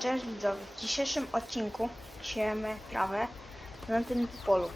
Cześć widzowie, w dzisiejszym odcinku siejemy trawę na tym polu.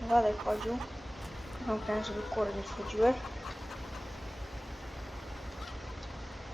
Władek chodził, zamknąłem, żeby kury nie wchodziły.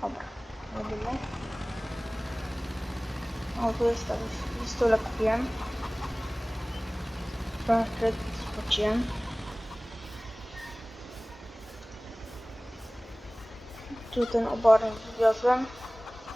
Dobra, robimy. O, tu jest taki listulek kupiłem. Trochę spłaciłem. Tu ten obornik wywiozłem.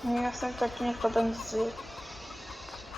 No i następny odcinek to będzie z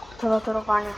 kultywatorowania.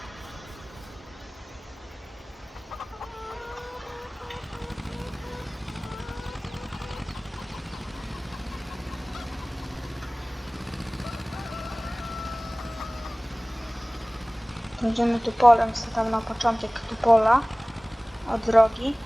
Będziemy tu polem, co tam na początek tu pola od drogi.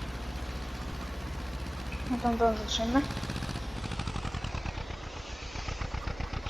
No tam zaczniemy.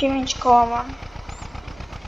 9 koła mam.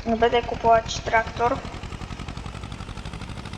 No będę kupować traktor.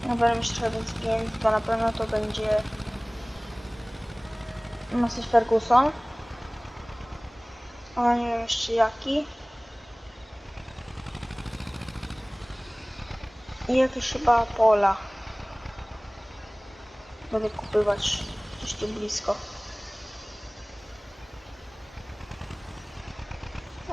No będę mieć trochę więcej pieniędzy, to na pewno to będzie Massey Ferguson. Ale nie wiem jeszcze jaki. I jakieś chyba pola. Będę kupywać gdzieś tu blisko.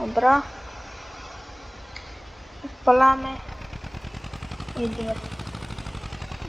Dobra. Odpalamy. Jedziemy.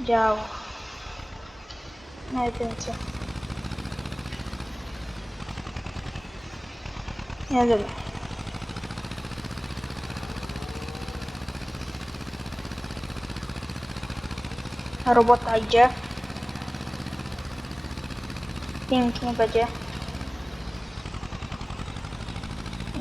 Działa. Na jedynce. Jedziemy. Robota idzie. Pięknie będzie.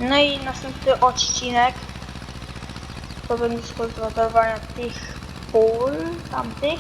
No i następny odcinek to będzie z kultywowania tych pól, tamtych.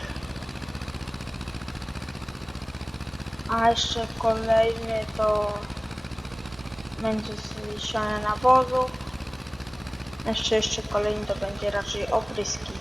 A jeszcze kolejny to będzie z siania nawozu. Jeszcze jeszcze kolejny to będzie raczej opryski.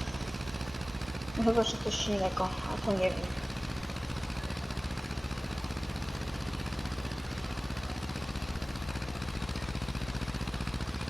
No Chyba, że coś innego, a to nie wiem.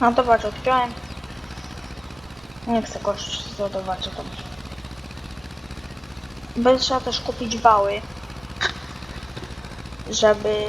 No to patrz, odpiąłem. Nie chcę go zładować, co tam. Będzie trzeba też kupić wały, żeby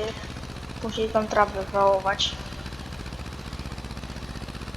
później tą trawę wałować.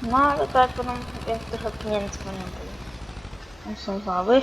No ale to jak będą, jak trochę pieniędzy będą były. To są wały.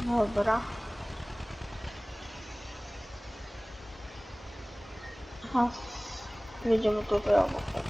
Dobra. Aha. Jedziemy tutaj obok tego.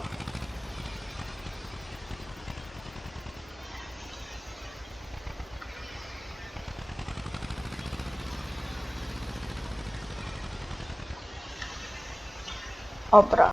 Dobra.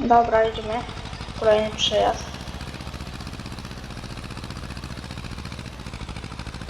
Dobra, jedziemy. Kolejny przejazd.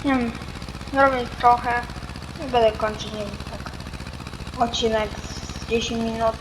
Nie wiem, zrobię trochę i będę kończyć, nie wiem. Odcinek z 10 minut.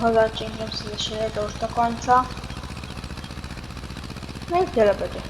Poza odcinkiem sobie się to już do końca. No i tyle będzie.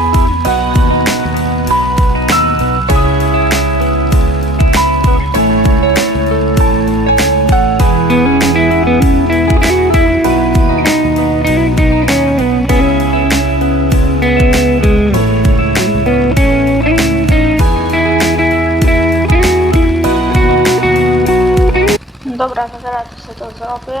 Dobra, to teraz sobie to zrobię.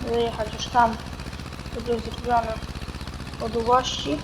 Wyjechać już tam, gdzie jest zrobione o długości.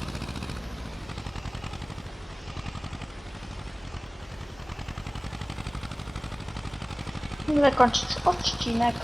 I zakończyć odcinek.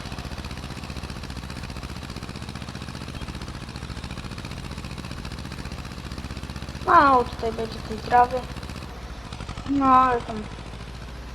Mało tutaj będzie tej trawy. No ale tam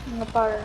na parę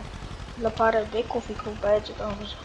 dla parę byków i krów będzie dobrze.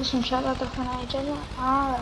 I sąsiada trochę na jedzenie, ale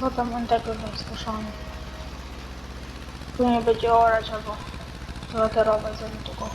co tam on tego rozkoszony. Tu nie będzie orać albo laterować za niedługo.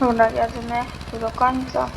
Dobra, jadymy tu do końca.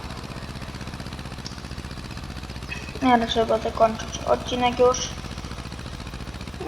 Ja raczej będę kończyć odcinek już.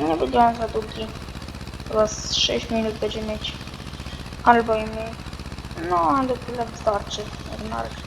Nie będzie on za długi. Chyba z 6 minut będzie mieć. Albo i mniej. No, ale tyle wystarczy. Jak.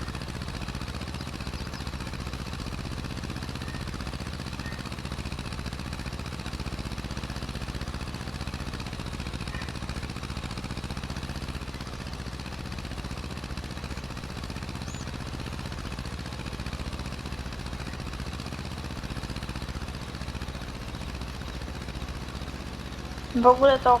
W ogóle to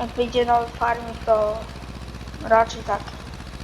jak wyjdzie nowy farming to raczej tak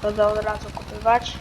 będę od razu kupywać.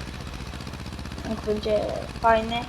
Jak będzie fajny.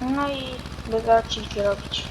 No i będę odcinki robić.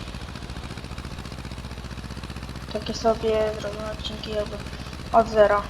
Takie sobie zrobione odcinki jakby od zera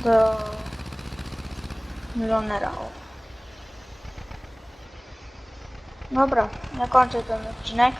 do milionera. Dobra, ja kończę ten odcinek.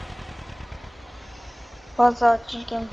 Poza odcinkiem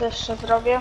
jeszcze zrobię.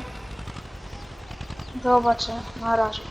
Zobaczę. Na razie.